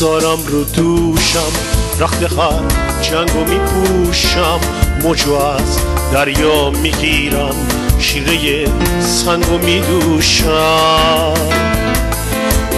میارم رو دوشم. رخت خر جنگو میپوشم. موجو از دریا می‌گیرم. شیره سنگو میدوشم.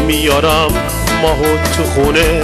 میارم ماهو تو خونه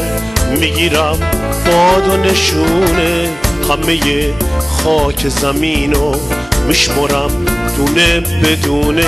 می‌گیرم. باد و نشونه همه خاک زمینو میشمرم دونه بدونه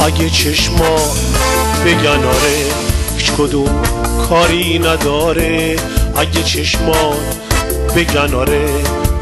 اگه چشما بگن آره هیچ کدوم کاری نداره. اگه چشما بگن آره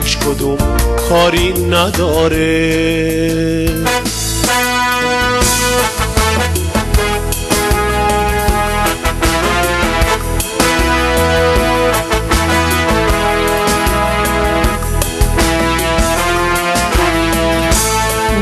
هیچ کدوم کاری نداره.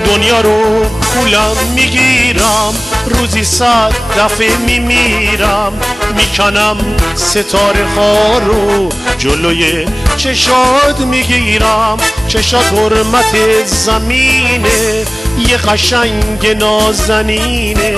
دنیا رو کولم می‌گیرم روزی صد دفعه میمیرم. می‌کنم ستاره ها رو جلوی چشاد می‌گیرم. چشاد حرمت زمینه یه قشنگ نازنینه.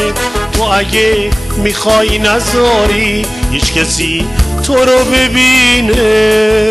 تو اگه می‌خوای نذاری هیچ کسی تو رو ببینه.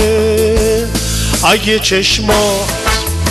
اگه چشمات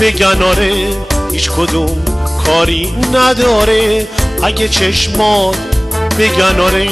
بگن آره هیچ کدوم کاری نداره. اگه چشمات بگن آره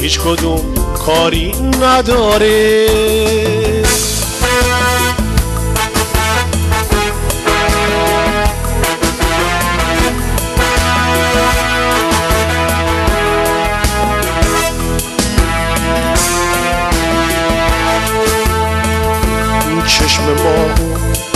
هیچ کدوم کاری نداره. چشم ما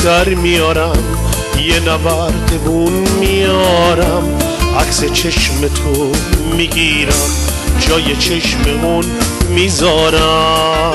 در میارم. یه نورد بون میارم. عکس چشم تو می‌گیرم. جای چشم اون می‌ذارم.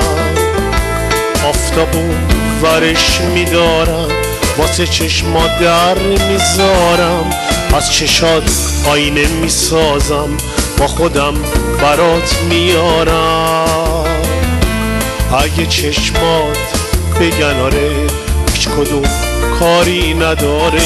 آفتابو ورش میدارم. واسه چشما در می‌ذارم. از چشاد آینه می‌سازم. با خودم برات میارم. اگه چشمات بگن آره هیچ کدوم کاری نداره.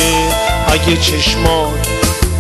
اگه چشمات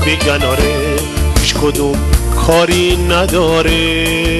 بگن آره هیچ کدوم کاری نداره.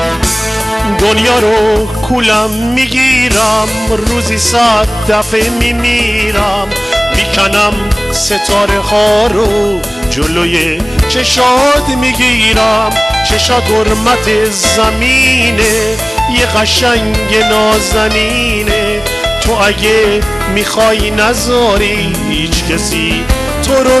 دنیا رو کولم می‌گیرم روزی صد دفعه میمیرم. می‌کنم ستاره ها رو جلوی چشاد می‌گیرم. چشاد حرمت زمینه یه قشنگ نازنینه. تو اگه می‌خوای نذاری هیچ کسی تو رو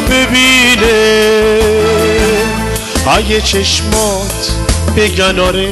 ببینه. اگه چشمات بگن آره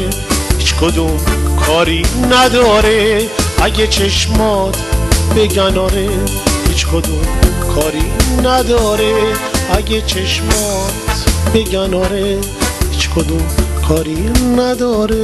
هیچ کدوم کاری نداره. اگه چشمات بگن آره هیچ کدوم کاری نداره. اگه چشمات بگن آره هیچ کدوم کاری نداره.